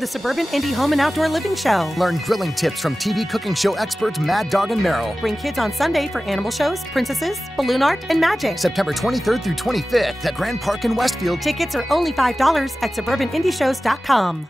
the Suburban Indy Home and Outdoor Living Show. Learn grilling tips from TV cooking show experts Mad Dog and Merrill. Bring kids on Sunday for animal shows, princesses, balloon art, and magic. September 23rd through 25th at Grand Park in Westfield. Tickets are only $5 at suburbanindyshows.com.